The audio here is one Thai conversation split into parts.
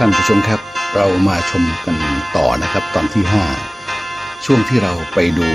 ท่านผู้ชมครับ เรามาชมกันต่อนะครับตอนที่ 5 ช่วงที่เราไปดู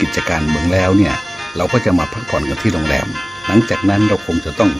กิจการเมืองแล้วเนี่ยเราก็จะมาพักผ่อนกันที่โรงแรม หลังจากนั้นเราคงจะต้อง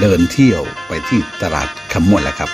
เดินเที่ยวไปที่ตลาดคำม่วนแหละครับ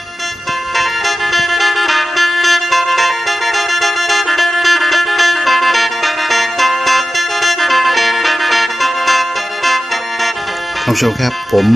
ท่านผู้ชมครับผม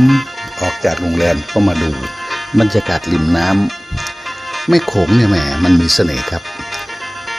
ออกจากโรงแรมก็มาดูบรรยากาศริมน้ำ แม่โขงเนี่ยแหมมันมีเสน่ห์ครับ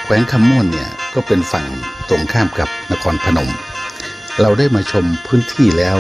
แขวงคำม่วนเนี่ยก็เป็นฝั่งตรงข้ามกับนครพนม เราได้มาชมพื้นที่แล้ว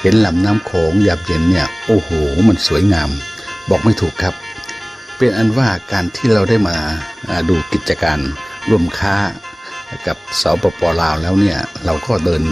เห็นลำน้ำโขงหยามเย็นเนี่ยโอ้โห มันสวยงาม บอกไม่ถูกครับ เป็นอันว่าการที่เราได้มาอ่าดูกิจการร่วมค้ากับสปปลาวแล้วเนี่ยเราก็เดิน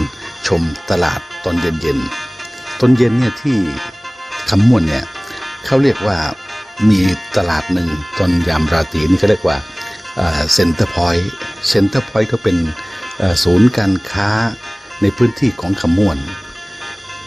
ชมตลาดตอนเย็นๆตอนเย็นเนี่ยที่คำม่วนเนี่ยเขาเรียกว่า มีตลาดหนึ่งตอนยามราตรีนี่เขาเรียกว่าเซ็นเตอร์พอยต์เซ็นเตอร์พอยต์ก็เป็นศูนย์การค้าในพื้นที่ของคำม่วน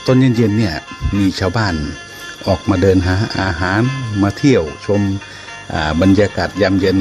ตอนเย็นๆเนี่ยมีชาวบ้านออกมาเดินหาอาหารมาเที่ยวชมบรรยากาศยามเย็น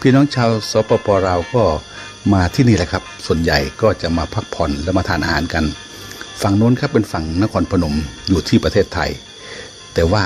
พี่น้องชาวสปปลาวก็มาที่นี่แหละครับ ส่วนใหญ่ก็จะมาพักผ่อนและมาทานอาหารกัน ฝั่งโน้นครับเป็นฝั่งนครพนมอยู่ที่ประเทศไทย แต่ว่า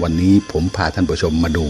วันนี้ผมพาท่านผู้ชมมาดู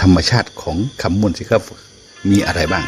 ธรรมชาติของคำมวนสิครับมีอะไรบ้าง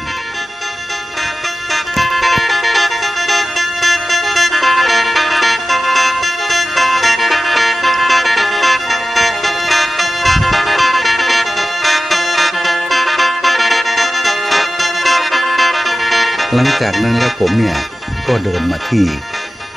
หลังจากนั้นแล้วผมเนี่ย ก็เดินมาที่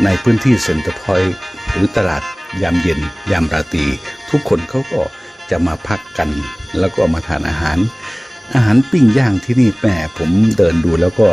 ในพื้นที่เซ็นเตอร์พอยต์หรือตลาดยามเย็น ยามราตรี ทุกคนเขาก็จะมาพักกัน แล้วก็มาทานอาหาร อาหารปิ้งย่างที่นี่แหมผมเดินดูแล้วก็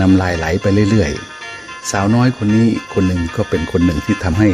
น้ำลายไหลไปเรื่อยๆ สาวน้อยคนนี้คนหนึ่งก็เป็นคนหนึ่งที่ทำให้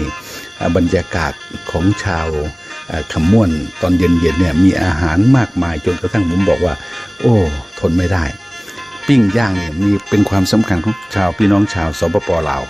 อาบรรยากาศของชาวขม่วนตอนเย็นๆเนี่ยมีอาหารมากมายจนกระทั่งผมบอกว่า โอ้ ทนไม่ได้ ปิ้งย่างเนี่ยมีเป็นความสำคัญของชาวพี่น้องชาวสปปลาว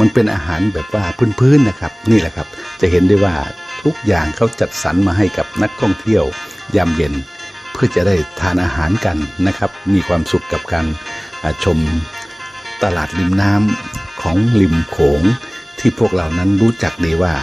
มันเป็นอาหารแบบว่าพื้นๆนะครับ นี่แหละครับ จะเห็นได้ว่า ทุกอย่างเขาจัดสรรมาให้กับนักท่องเที่ยวยามเย็น เพื่อจะได้ทานอาหารกันนะครับ มีความสุขกับการชมตลาดริมน้ำของริมโขง ที่พวกเรานั้นรู้จักดีว่า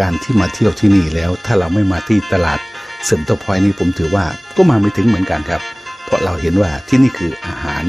การที่มาเที่ยวที่นี่แล้ว ถ้าเราไม่มาที่ตลาดเซ็นเตอร์พอยต์นี้ผมถือว่าก็มาไม่ถึงเหมือนกันครับ เพราะเราเห็นว่าที่นี่คืออาหาร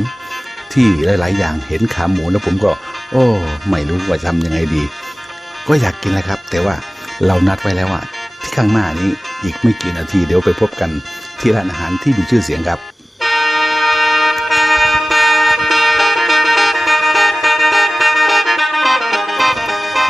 ที่หลาย ๆ อย่างเห็นขาหมูแล้วผมก็ โอ้ ไม่รู้ว่าจะทำยังไงดี ก็อยากกินแหละครับ แต่ว่า เรานัดไว้แล้วอะที่ข้างหน้านี้อีกไม่กี่นาทีเดี๋ยวไปพบกันที่ร้านอาหารที่มีชื่อเสียงครับ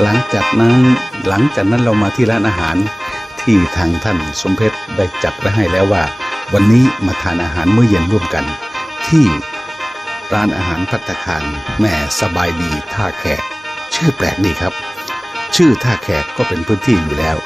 หลังจากนั้นหลังจากนั้นเรามาที่ร้านอาหารที่ทางท่านสมเพชรได้จัดไว้ให้แล้วว่า วันนี้มาทานอาหารมื้อเย็นร่วมกัน ที่ร้านอาหารพัตตาคารแม่สบายดีท่าแขกชื่อแปลกดีครับ ชื่อท่าแขกก็เป็นพื้นที่อยู่แล้ว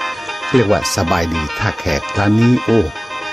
เรียกว่าสบายดีท่าแขกร้านนี้โอ้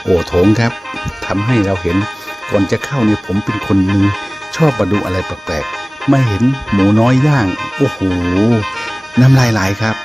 โอโถงครับทำให้เราเห็นก่อนจะเข้าเนี่ยผมเป็นคนหนึ่งชอบมาดูอะไรแปลกๆไม่เห็นหมูน้อยย่าง โอ้โหน้ำลายไหลครับ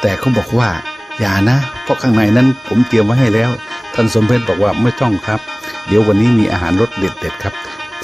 แต่เขาบอกว่าอย่านะ เพราะข้างในนั้นผมเตรียมไว้ให้แล้วท่านสมเพชรบอกว่าไม่ต้องครับ เดี๋ยววันนี้มีอาหารรสเด็ดๆครับ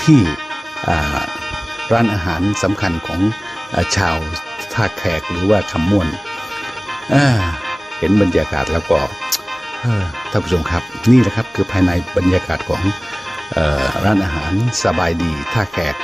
ที่ร้านอาหารสำคัญของ ชาวท่าแขกหรือว่าคำม่วนเห็นบรรยากาศแล้วก็ท่านผู้ชมครับ นี่แหละครับคือภายในบรรยากาศของร้านอาหารสบายดีท่าแขก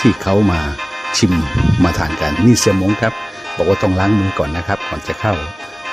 ที่เขามาชิมมาทานกันนี่เสียมงครับ บอกว่าต้องล้างมือก่อนนะครับ ก่อนจะเข้า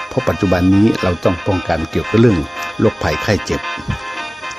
เพราะปัจจุบันนี้เราต้องป้องกันเกี่ยวกับเรื่องโรคภัยไข้เจ็บ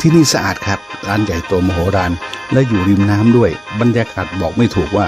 ที่นี่สะอาดครับ ร้านใหญ่โตมโหฬารและอยู่ริมน้ำด้วย บรรยากาศบอกไม่ถูกว่า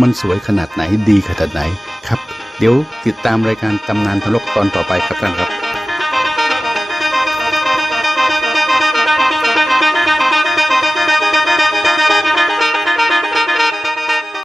มันสวยขนาดไหนดีขนาดไหนครับ เดี๋ยวติดตามรายการตำนานทะลกตอนต่อไปครับท่านครับ